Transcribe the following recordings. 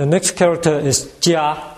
The next character is Jia.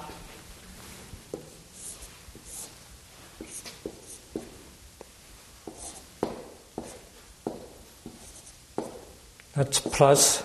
That's plus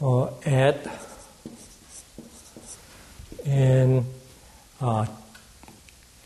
or add in uh,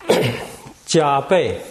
Bei.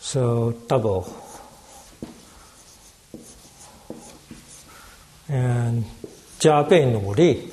So double. And 加倍努力。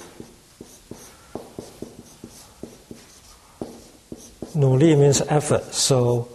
努力 means effort, so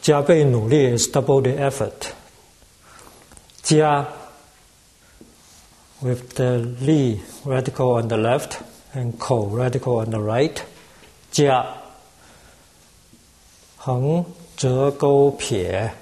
加倍努力 is double the effort. 加 with the li radical on the left and ko radical on the right. 加横折钩撇，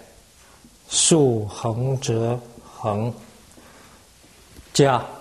竖横折横。这样。